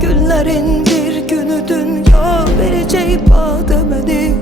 Günlerin bir günü dünya verecek bademeni.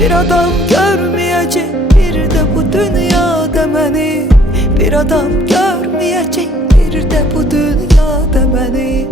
Bir adam görmeyecek bir de bu dünya demeni. Bir adam görmeyecek bir de bu dünya demeni.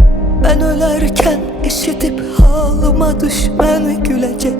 Ben ölerken işitip halıma düşmen gülecek.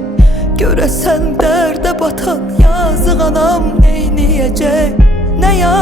Göresen derde batan yazık anam neyniyecek Ne yarım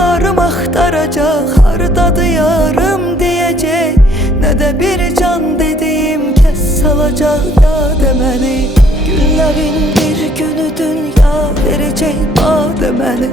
de bir can dediğim kes salacak ya demeni. Günlerin bir günü dünya verecek bademeni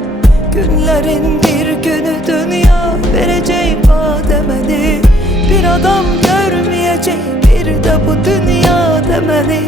Günlerin bir günü dünya verecek bademeni Bir adam görmeyecek bir de bu dünya demeni.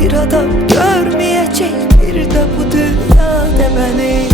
Bir adam görmeyecek bir de bu dünya demeni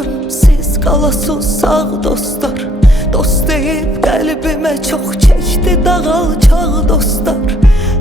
mən ölüm Siz qalasız sağ dostlar. Dost deyib qəlbimə çox çəkdi dağalçaq dostlar.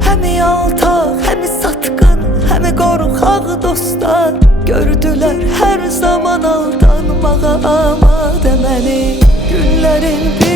Həmi yaltaq, həmi satqın, həmi qorxaq dostlar. Gördülər hər zaman aldanmağa amadə məni. Günlərin bir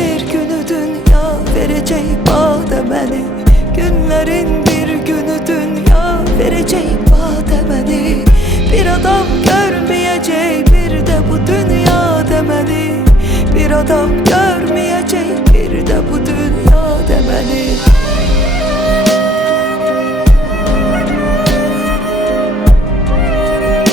adam görmeyecek bir de bu dünya demeni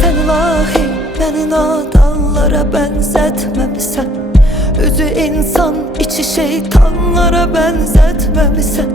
Sen ilahi beni nadanlara benzetmemişsen Özü insan içi şeytanlara benzetmemişsen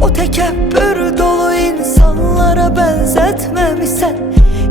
O tekebbür dolu insanlara benzetmemişsen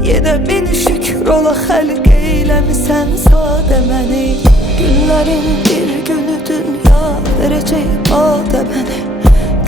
Yine bin şükür ola halk eylemişsen sade beni Günlerin bir günü dünya verecek bade beni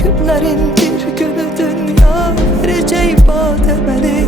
Günlerin bir günü dünya verecek bade beni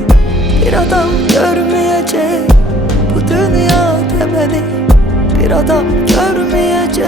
Bir adam görmeyecek bu dünya demeni Bir adam görmeyecek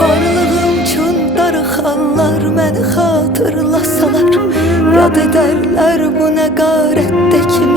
Varlığım üçün darıxanlar məni xatırlasalar Yad edərlər bu nə qarətdə kimi